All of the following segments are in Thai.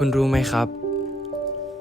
คุณรู้ไหมครับ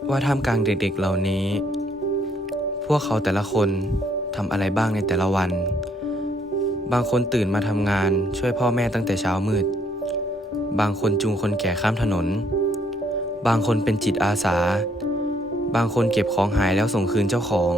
ว่าท่ามกลางเด็กๆเหล่านี้ พวกเขาแต่ละคนทำอะไรบ้างในแต่ละวัน บางคนตื่นมาทำงานช่วยพ่อแม่ตั้งแต่เช้ามืด บางคนจูงคนแก่ข้ามถนน บางคนเป็นจิตอาสา บางคนเก็บของหายแล้วส่งคืนเจ้าของ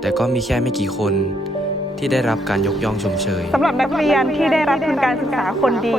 แต่ก็มีแค่ไม่กี่คน ที่ได้รับการยกย่องชมเชยสำหรับนักเรียนที่ได้รับทุนการศึกษาคนดี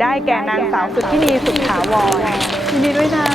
ได้แก่นางสาวสุทธินีสุขถาวรยินดีด้วยนะ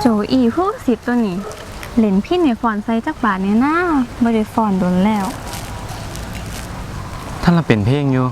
โจอีผู้สิบตัวนี้ เล่นพี่ในฟอนไซจักบาทเนี่ยนะบ่ได้ฟอนโดนแล้ว ท่านละเป็นเพลงอยู่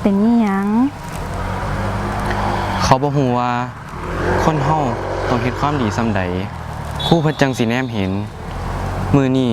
เป็นนี่ยัง เขาบอกฮูว่าคนเฮาต้องเฮ็ดความดีซำใดครู่เพิ่นจังสิแนมเห็น มือนี้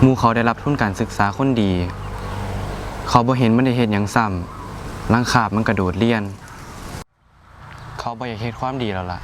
หมู่เขาได้รับทุนการศึกษาคนดี เขาบ่เห็นมันได้เฮ็ดหยังซ้ำลังคาบมันกระโดดเลียน เขาบ่อยากเฮ็ดความดีแล้วล่ะ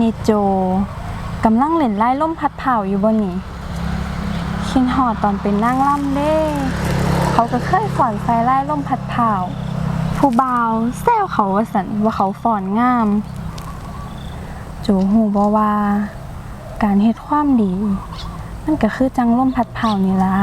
นี่โจกำลังเล่นไล่ล่มพัดเผาอยู่บนนี่คินหอดตอนเป็นนางล่ำเด้เขาก็เคยฟอนไฟไล่ล่มพัดเผาผู้บ่าวแซวเขาว่าสันว่าเขาฟอนงาม โจหูบ่ว่า การเฮ็ดความดี มันก็คือจังล่มพัดเผานี่ละ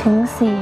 ถึงสิ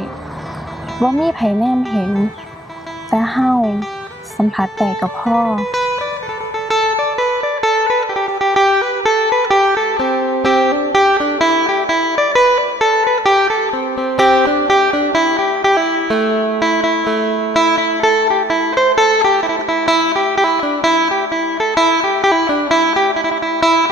ว่ามีไผแนมเห็น แต่เฮาสัมผัสแต่กับพ่อ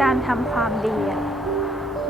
การทำความดีอะ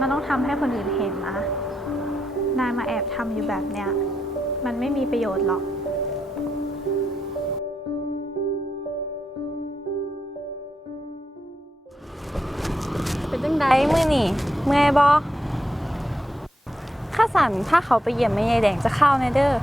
มันต้องทำให้คนอื่นเห็นนะนายมาแอบทำอยู่แบบเนี้ย มันไม่มีประโยชน์หรอกเป็นจังไดมือนี่เมื่อยบ่ข้าสันถ้าเขาไปเยี่ยมแม่ยายแดงจะเข้าในเด้อ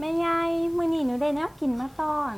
แม่ยายมื้อนี้ หนูได้แนวกินมาต้อน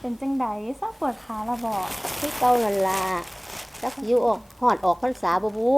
เป็นจังไดเศร้าปวดขาละบ่ที่เก่านั่นล่ะจักสิอยู่ออกหอดออกพรรษาบ่บู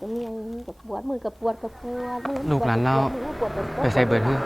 ก็มีหยังกับปวดมือกับปวดกับปวดมือลูกหลานเล่ามือปวดกับปวดไปใส่เบิดเฮือ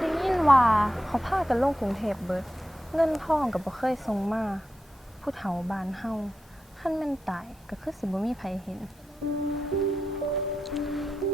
ได้ยินว่าเขาพากันลงกรุงเทพเบิด เงินทองก็บ่เคยส่งมาผู้เฒ่าบ้านเฮาคันแม่นตายก็คือสิบ่มีไผเห็น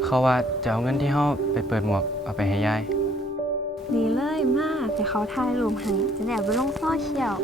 เขาว่าจะเอาเงินที่เฮาไปเปิดหมวกเอาไปให้ยาย ดีเลยมากจะเขาถ่ายรูปให้จะได้เอาไปลงโซเชียล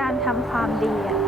การทำความดีอะ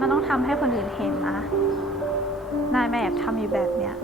มันต้องทำให้คนอื่นเห็นนะ นายมาแอบทำอยู่แบบเนี้ย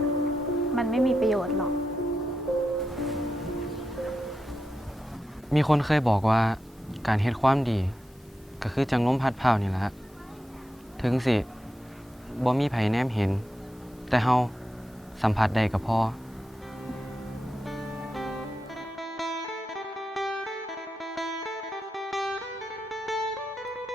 มันไม่มีประโยชน์หรอก มีคนเคยบอกว่าการเฮ็ดความดี ก็คือจังลมพัดพร้าวนี่แหละ ถึงสิบ่มีไผแนมเห็น แต่เฮาสัมผัสได้กับพ่อ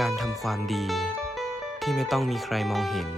การทำความดีที่ไม่ต้องมีใครมองเห็น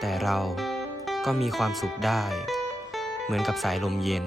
แต่เราก็มีความสุขได้ เหมือนกับสายลมเย็น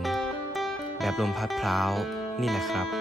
แบบลมพัดพร้าวนี่แหละครับ